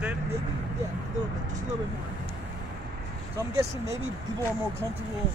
Max? Maybe, yeah, a little bit, just a little bit more. So I'm guessing maybe people are more comfortable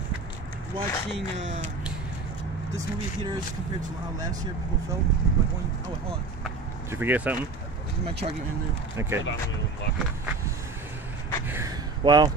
watching uh, this movie theaters compared to how last year people felt. Like when, oh, wait, hold on. Did you forget something? This is my chugging in there. Okay. Hold on, let me unlock it. Well,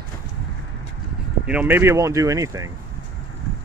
you know, maybe it won't do anything.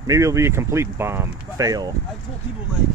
Maybe it'll be a complete bomb, But fail. I, I told people like,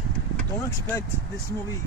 don't expect this movie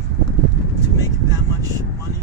to make that much money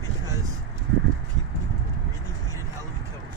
because pe- people really hated Halloween Kills.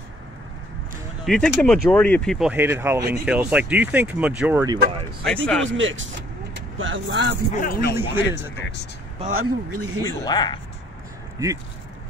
And when, uh, Do you think the majority of people hated Halloween Kills? was- Like, do you think majority wise? I It's think it was mixed, but a lot of people I don't know really hated it. mixed. But a lot of people really We hated it. We laughed. You,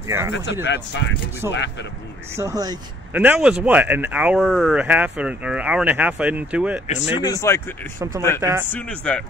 yeah. That's a hated it, bad though. sign when we So- laugh at a movie. So like, And that was what an hour and a half or, or an hour and a half I into it, as and soon maybe as like something the- like that. As soon as that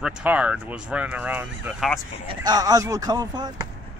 retard was running around the hospital, uh, Oswald Cobblepot.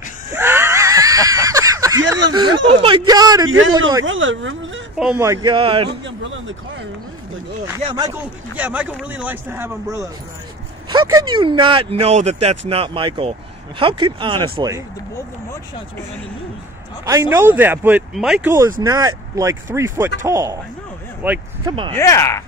he had an umbrella. Oh my god! It He had look an like. umbrella. Remember that? Oh my He god! hung the umbrella in the car. Remember? Like, oh yeah, Michael. Yeah, Michael really likes to have umbrellas, right? How can you not know that that's not Michael? How could honestly? the both the mugshots were on the news. I know that, but Michael is not like three foot tall. I know. Yeah. Like, come on. yeah,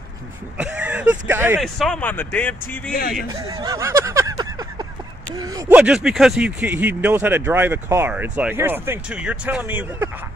this and guy. I saw him on the damn TV. Yeah, it's- it's- What? Just because he he knows how to drive a car? It's like. Here's oh. the thing, too. You're telling me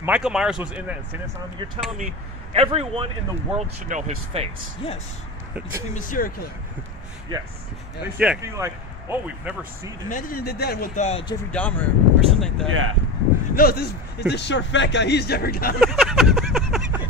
Michael Myers was in that Insane You're telling me everyone in the world should know his face. yes. He's a famous serial killer. Yes. Yeah. They should Yeah. be like, oh, we've never seen it. Imagine they did that with uh, Jeffrey Dahmer or something like that. Yeah. No, this it's this short fat guy. He's Jeffrey Dahmer.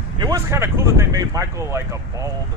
It was kind of cool that they made Michael like a bald,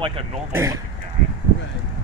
like a normal looking guy. right.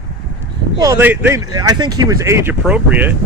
Well, they, they I think he was age appropriate.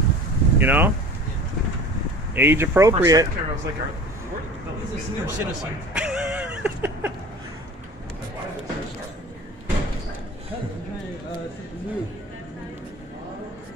You know. Age For a appropriate. second, I was like, are, where the, He's a senior citizen.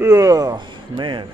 Ugh, man.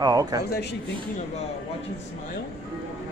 Oh, okay. I was actually thinking of uh, watching Smile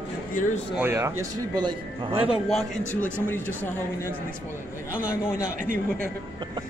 in theaters uh, Oh, yeah? yesterday, but like whenever I walk into like somebody's just on Halloween ends and they spoil it, like I'm not going out anywhere.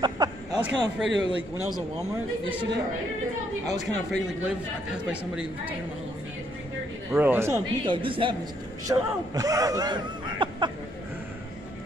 I was kind of afraid of like when I was at Walmart yesterday. I was kind of afraid like what if I passed by somebody talking about Halloween ends. Really? That's on Peacock. This happens. Shut up. I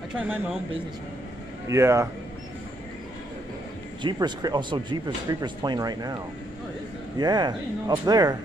try to mind my own business. Man. Yeah. Jeepers. Cre- Oh, Jeepers Creepers playing right now. Is it? Yeah, up there.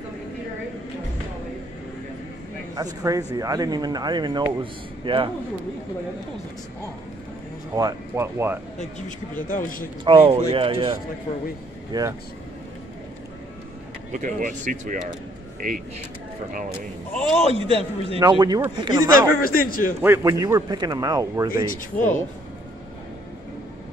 That's crazy. I didn't even. I didn't even know it was. Yeah. thought it was released, but like I thought it was like small. It was, like, What? What? What? Like Jewish Creepers. I thought it was just like was Oh, for, like, yeah, just, yeah. like for a week. Yeah. Look at what seats we are. H for Halloween. Oh, you did that on purpose, didn't No, you? when you were picking You did them that on out. purpose, didn't you? Wait, when you were picking them out, were they? Age 12.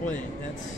Wait, that's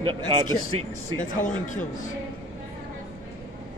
No, that's, uh, the ki- seat, seat that's. Halloween Kills.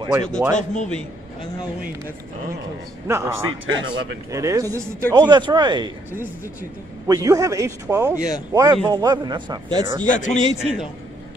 Wait, so the what? 12th movie on Halloween. That's Halloween Oh. Kills. No. Or seat 10, Yes. 11, 12. It is. So this is the Oh, that's right. So this is the two. Wait, so you have H twelve? Yeah. Well, I have Yeah. eleven. That's not fair. That's you got I'm 2018 though.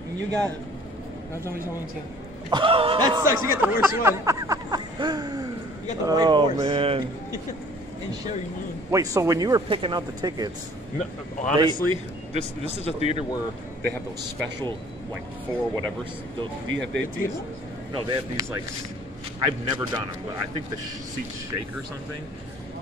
And you got. That's only Halloween too. that sucks. You got the worst one. You got the white oh man. and Sheri Moon. Wait, so when you were picking out the tickets, No, honestly, this this is a theater where they have those special like four whatever. Those, they have, they have these. No, they have these like. I've never done them, but I think the sh- seats shake or something.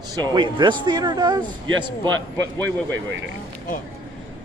So wait, this theater does? yes, but but wait wait wait wait. wait. Oh,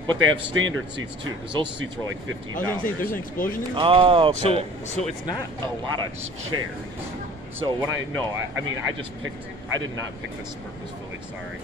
But they have standard seats too, because those seats were like fifteen I was gonna say there's an explosion in there. Oh, okay. So so it's not a lot of chairs. So when I no, I, I mean I just picked. I did not pick this purposefully. Sorry.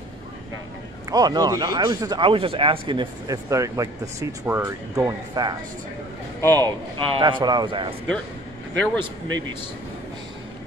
No, no. Oh no, the no! H? I was just I was just asking if if the like the seats were going fast. Oh, uh, That's what I was asking. There, there was maybe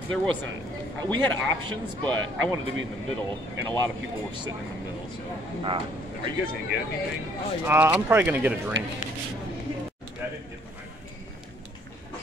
there wasn't. We had options, but I wanted to be in the middle, and a lot of people were sitting in the middle. So, Ah. are you guys gonna get anything? Oh. Uh, I'm probably gonna get a drink. Yeah, I didn't get mine.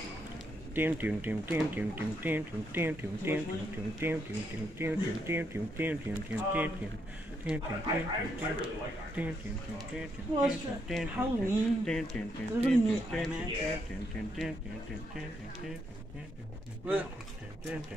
Well,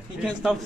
you can't stop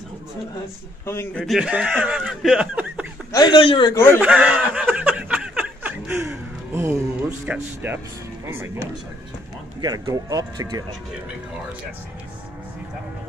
humming the theme song. yeah. I didn't know you were recording. oh, it's got steps. Oh my god. You gotta go up to get up there.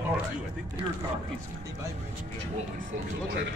All right. You're a car. It vibrates. You won't inform me. Look at it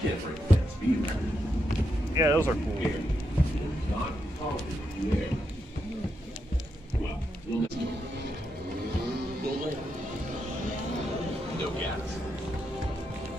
can't break that speed. Yeah, those are cool. Not powerful in the air. Well, we'll let you. We'll land. No gas.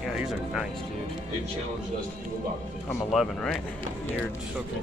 Yeah, these are nice, dude. They've challenged us to do a lot of things. I'm 11, right? You're okay.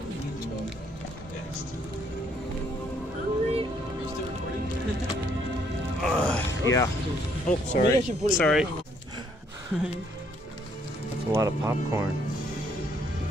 Next. Yeah. Oh, Maybe I sorry. should put Sorry. down. That's a lot of popcorn.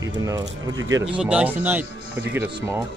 Even though, would you get a Evil small? dies tonight. Would you get a small?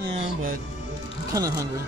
Yeah, but I'm kind of hungry.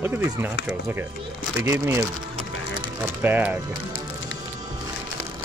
Look at these nachos. Look at. They gave me a a bag.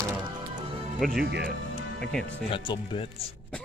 Oh. What'd you get? I can't see. Pretzel bits.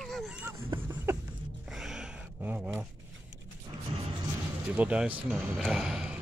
Oh well. Evil dies tonight.